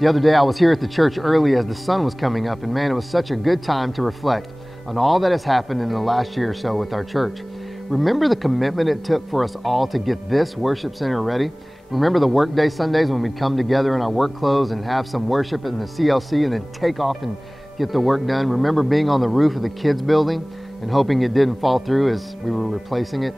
The other day I was here at the church early as the sun was coming up, and man, it was such a good time to reflect on all that has happened in the last year or so with our church. Remember the commitment it took for us all to get this worship center ready? Remember the workday Sundays when we'd come together in our work clothes and have some worship in the CLC and then take off and get the work done? Remember being on the roof of the kids building and hoping it didn't fall through as we were replacing it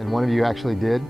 and one of you actually did?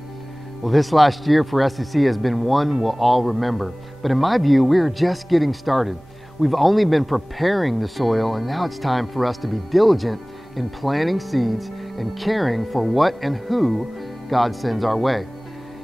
Well, this last year for SCC has been one we'll all remember. But in my view, we are just getting started. We've only been preparing the soil, and now it's time for us to be diligent in planting seeds and caring for what and who God sends our way.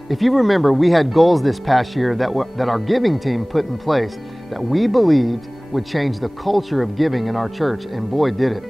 If you remember, we had goals this past year that, that our giving team put in place that we believed would change the culture of giving in our church, and boy, did it.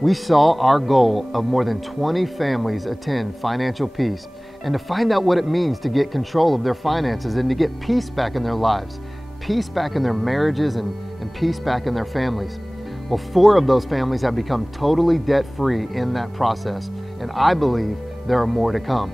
We saw our goal of more than 20 families attend Financial Peace and to find out what it means to get control of their finances and to get peace back in their lives, peace back in their marriages, and, and peace back in their families. Well, four of those families have become totally debt free in that process, and I believe there are more to come.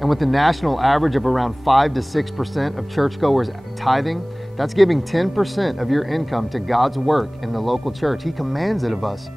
And with the national average of around 5 to 6% of churchgoers tithing, that's giving 10% of your income to God's work in the local church. He commands it of us.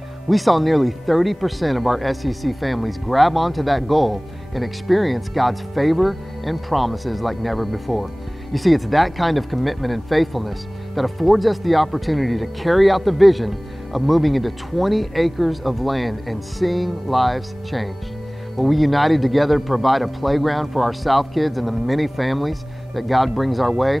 We saw nearly 30% of our SCC families grab onto that goal and experience God's favor and promises like never before. You see, it's that kind of commitment and faithfulness that affords us the opportunity to carry out the vision of moving into 20 acres of land and seeing lives changed. Well, we united together to provide a playground for our South kids and the many families that God brings our way,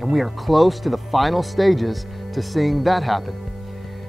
and we are close to the final stages to seeing that happen.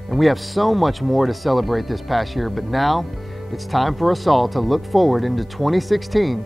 And we have so much more to celebrate this past year, but now it's time for us all to look forward into 2016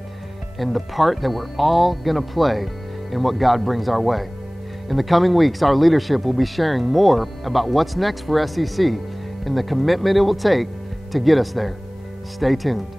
and the part that we're all going to play in what God brings our way. In the coming weeks, our leadership will be sharing more about what's next for SCC and the commitment it will take to get us there. Stay tuned.